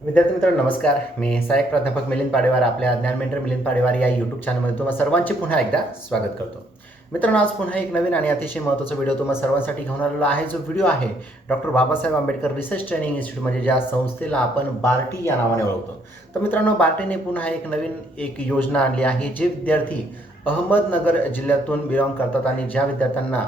विद्यार्थी मित्रांनो नमस्कार. मी सहाय्यक प्राध्यापक मिलिंद पाडेवार आपल्या ज्ञान मेंटर मिलिंद पाडेवार या यूट्यूब चॅनलमध्ये तुम्हाला सर्वांचे पुन्हा एकदा स्वागत करतो. मित्रांनो आज पुन्हा एक नवीन आणि अतिशय महत्त्वाचा व्हिडिओ तुम्हाला सर्वांसाठी घेऊन आलेला आहे. जो व्हिडिओ आहे doctor Babasaheb Ambedkar research training institute म्हणजे ज्या संस्थेला आपण बार्टी या नावाने ओळखतो. तर मित्रांनो बार्टीने पुन्हा एक नवीन एक योजना आणली आहे जे विद्यार्थी अहमदनगर जिल्ह्यातून बिलॉंग करतात आणि ज्या विद्यार्थ्यांना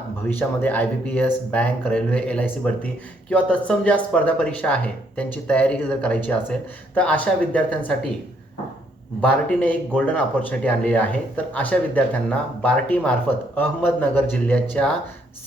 भविष्यामध्ये I B P S bank railway L I C भरती किंवा तत्सम ज्या स्पर्धा परीक्षा आहे त्यांची तयारी जर करायची असेल तर अशा विद्यार्थ्यांसाठी बार्टीने एक गोल्डन ऑपॉर्च्युनिटी आणलेली आहे. तर अशा विद्यार्थ्यांना बार्टीमार्फत अहमदनगर जिल्ह्याच्या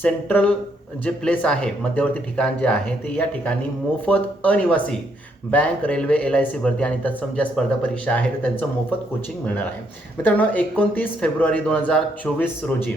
सेंट्रल जे प्लेस आहे मध्यवर्ती ठिकाण जे आहे ते या ठिकाणी मोफत अनिवासी bank railway L I C भरती आणि तत्सम ज्या स्पर्धा परीक्षा आहे त्यांचं मोफत कोचिंग मिळणार आहे. मित्रांनो एकोणतीस फेब्रुवारी दोन हजार चोवीस रोजी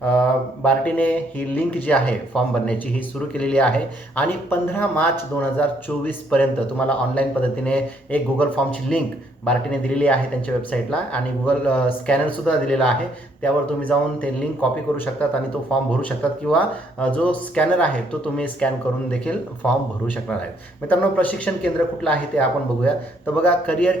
बार्टीने ही लिंक जी आहे फॉर्म भरण्याची ही सुरू केलेली आहे. आणि पंधरा मार्च दोन हजार चोवीसपर्यंत तुम्हाला ऑनलाईन पद्धतीने एक गुगल फॉर्मची लिंक बार्टीने दिलेली आहे त्यांच्या वेबसाईटला आणि गुगल स्कॅनरसुद्धा दिलेला आहे. त्यावर तुम्ही जाऊन ते लिंक कॉपी करू शकतात आणि तो फॉर्म भरू शकतात किंवा जो स्कॅनर आहे तो तुम्ही स्कॅन करून देखील फॉर्म भरू शकणार आहे मित्रांनो प्रशिक्षण केंद्र कुठलं आहे ते आपण बघूया. तर बघा करिअर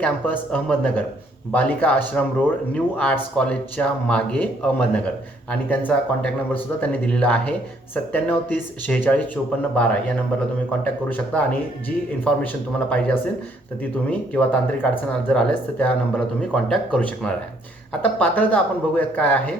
कॅम्पस अहमदनगर. बालिका आश्रम रोड न्यू आर्ट्स कॉलेजच्या मागे अहमदनगर. आणि त्यांचा कॉन्टॅक्ट नंबरसुद्धा त्यांनी दिलेला आहे. सत्त्याण्णव तीस शेहेचाळीस चोपन्न बारा या नंबरला तुम्ही कॉन्टॅक्ट करू शकता. आणि जी इन्फॉर्मेशन तुम्हाला पाहिजे असेल तर ती तुम्ही किंवा तांत्रिक अडचण जर आल्यास तर त्या नंबरला तुम्ही कॉन्टॅक्ट करू शकणार आहे. आता पात्रता आपण बघूयात काय आहे.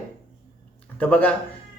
तर बघा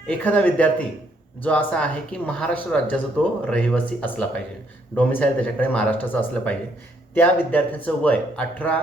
एखादा विद्यार्थी जो असा आहे की महाराष्ट्र राज्याचा तो रहिवासी असला पाहिजे. डोमिसाईल त्याच्याकडे महाराष्ट्राचं असलं पाहिजे. त्या विद्यार्थ्याचं वय अठरा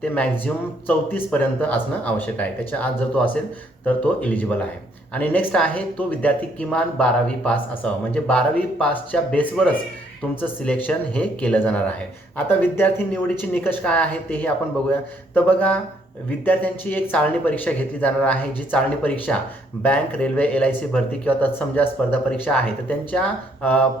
ते मॅक्झिमम चौतीसपर्यंत असणं आवश्यक आहे. त्याच्या आत जर तो असेल तर तो एलिजिबल आहे. आणि नेक्स्ट आहे तो विद्यार्थी किमान बारावी पास असावा. म्हणजे बारावी पासच्या बेसवरच तुमचं सिलेक्शन हे केलं जाणार आहे. आता विद्यार्थी निवडीचे निकष काय आहे तेही आपण बघूया. तर बघा विद्यार्थ्यांची एक चाळणी परीक्षा घेतली जाणार आहे जी चाळणी परीक्षा bank railway L I C भरती किंवा तत्सम ज्या स्पर्धा परीक्षा आहे. तर त्यांच्या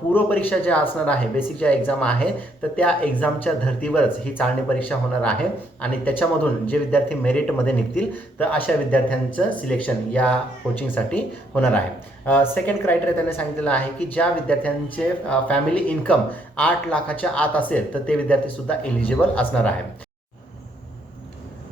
पूर्वपरीक्षा ज्या असणार आहे बेसिक ज्या एक्झाम आहे तर त्या एक्झामच्या धर्तीवरच ही चाळणी परीक्षा होणार आहे आणि त्याच्यामधून जे विद्यार्थी मेरिटमध्ये निघतील तर अशा विद्यार्थ्यांचं सिलेक्शन या कोचिंगसाठी होणार आहे. सेकंड क्रायटेरिया त्यांनी सांगितलेलं आहे की ज्या विद्यार्थ्यांचे फॅमिली इन्कम आठ लाखाच्या आत असेल तर ते विद्यार्थीसुद्धा एलिजिबल असणार आहे.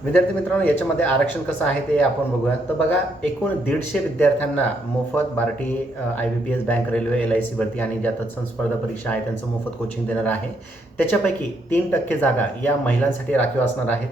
विद्यार्थी मित्रांनो याच्यामध्ये आरक्षण कसं आहे ते आपण बघूया तर बघा एकूण दीडशे विद्यार्थ्यांना मोफत BARTI I B P S bank railway L I C भरती आणि ज्या तत्सम स्पर्धा परीक्षा आहे त्यांचं मोफत कोचिंग देणार आहे. त्याच्यापैकी तीन टक्के जागा या महिलांसाठी राखीव असणार आहेत.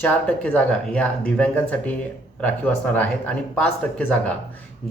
चार टक्के जागा या दिव्यांगांसाठी राखीव असणार आहेत. आणि पाच टक्के जागा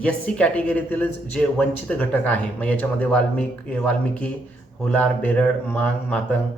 एस सी कॅटेगरीतील जे वंचित घटक आहे मग याच्यामध्ये वाल्मिक वाल्मिकी होलार बेरड मांग मातंग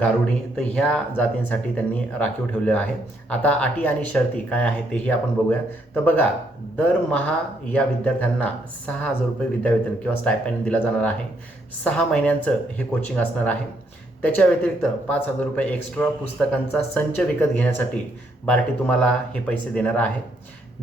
गारुडी तर ह्या जातींसाठी त्यांनी राखीव ठेवलेलं आहे. आता अटी आणि शर्ती काय आहे तेही आपण बघूया. तर बघा दरमहा या विद्यार्थ्यांना सहा हजार रुपये विद्यावेतन किंवा स्टायपेंड दिला जाणार आहे. सहा महिन्यांचं हे कोचिंग असणार आहे. त्याच्या व्यतिरिक्त पाच हजार रुपये एक्स्ट्रा पुस्तकांचा संच विकत घेण्यासाठी बार्टी तुम्हाला हे पैसे देणार आहे.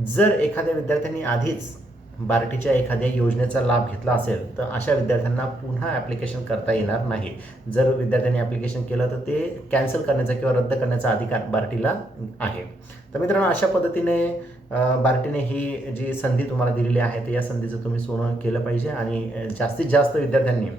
जर एखाद्या विद्यार्थ्यांनी आधीच बार्टीच्या एखाद्या योजनेचा लाभ घेतला असेल तर अशा विद्यार्थ्यांना पुन्हा ॲप्लिकेशन करता येणार नाही. जर विद्यार्थ्यांनी ॲप्लिकेशन केलं तर ते कॅन्सल करण्याचा किंवा रद्द करण्याचा अधिकार बार्टीला आहे. तर मित्रांनो अशा पद्धतीने बार्टीने ही जी संधी तुम्हाला दिलेली आहे तर या संधीचं तुम्ही सोनं केलं पाहिजे. आणि जास्तीत जास्त विद्यार्थ्यांनी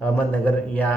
अहमदनगर या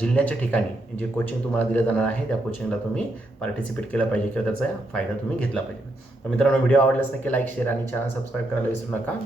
जिल्ह्याच्या ठिकाणी जे कोचिंग तुम्हाला दिलं जाणार आहे त्या कोचिंगला तुम्ही पार्टिसिपेट केलं पाहिजे किंवा त्याचा फायदा तुम्ही घेतला पाहिजे. तर मित्रांनो व्हिडिओ आवडल्यास नक्की लाईक शेअर आणि चॅनल सबस्क्राईब करायला विसरू नका.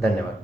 धन्यवाद.